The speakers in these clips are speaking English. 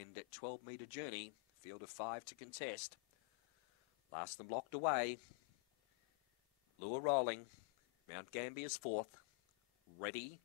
and at 12 metre journey, field of five to contest. Last them locked away. Lure rolling. Mount Gambier's fourth. Ready.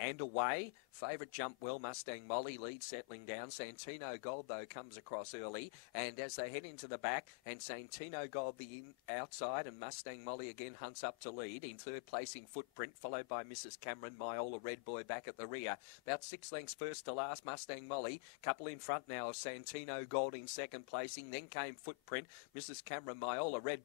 And away. Favourite jump well. Mustang Molly lead settling down. Santino Gold, though, comes across early. And as they head into the back, and Santino Gold the in, outside, and Mustang Molly again hunts up to lead. In third placing footprint, followed by Mrs. Cameron, Myola Red Boy back at the rear. About six lengths first to last, Mustang Molly. Couple in front now of Santino Gold in second placing. Then came footprint, Mrs. Cameron, Myola Red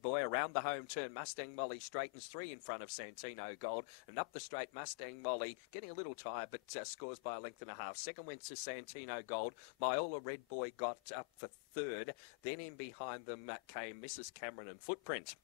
Boy around the home turn. Mustang Molly straightens three in front of Santino Gold. And up the straight, Mustang Molly getting a little tired, but uh, scores by a length and a half. Second went to Santino Gold. Myola Red Boy got up for third. Then in behind them came Mrs. Cameron and Footprint.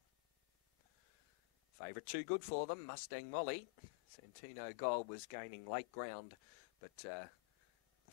Favourite too good for them, Mustang Molly. Santino Gold was gaining late ground, but uh,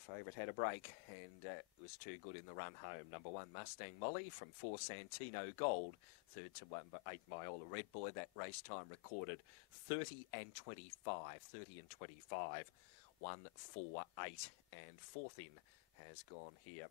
favourite had a break and uh, was too good in the run home. Number one, Mustang Molly from four, Santino Gold. Third to one, eight, Myola Red Boy. That race time recorded 30 and 25. 30 and 25. One, four, eight, and fourth in has gone here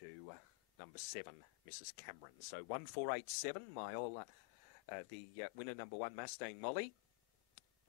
to uh, number seven, Mrs. Cameron. So one, four, eight, seven, Myola. Uh, the uh, winner number one, Mustang Molly.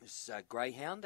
This uh, Greyhound,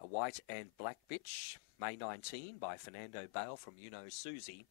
a white and black bitch, May 19 by Fernando Bale from You Know Susie.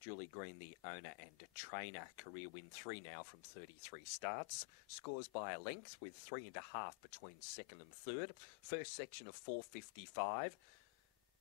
Julie Green, the owner and trainer, career win three now from 33 starts. Scores by a length with three and a half between second and third. First section of 455,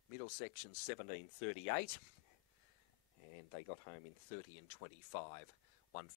middle section 1738, and they got home in 30 and 25.